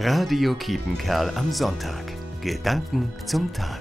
Radio Kiepenkerl am Sonntag. Gedanken zum Tag.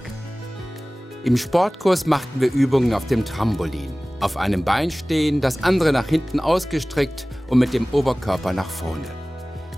Im Sportkurs machten wir Übungen auf dem Trampolin. Auf einem Bein stehen, das andere nach hinten ausgestreckt und mit dem Oberkörper nach vorne.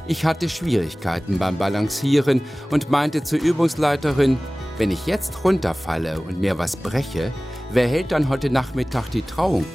Ich hatte Schwierigkeiten beim Balancieren und meinte zur Übungsleiterin, wenn ich jetzt runterfalle und mir was breche, wer hält dann heute Nachmittag die Trauung?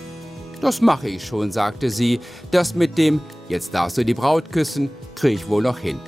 Das mache ich schon, sagte sie. Das mit dem, jetzt darfst du die Braut küssen, kriege ich wohl noch hin.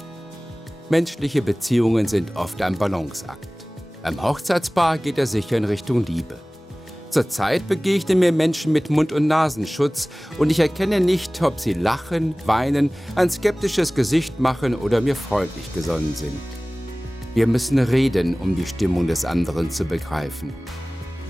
Menschliche Beziehungen sind oft ein Balanceakt. Beim Hochzeitspaar geht er sicher in Richtung Liebe. Zurzeit begegnen mir Menschen mit Mund- und Nasenschutz und ich erkenne nicht, ob sie lachen, weinen, ein skeptisches Gesicht machen oder mir freundlich gesonnen sind. Wir müssen reden, um die Stimmung des anderen zu begreifen.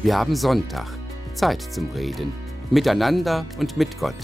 Wir haben Sonntag, Zeit zum Reden, miteinander und mit Gott.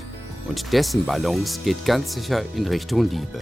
Und dessen Balance geht ganz sicher in Richtung Liebe.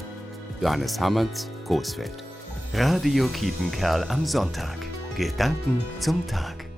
Johannes Hammerns, Coesfeld. Radio Kiepenkerl am Sonntag. Gedanken zum Tag.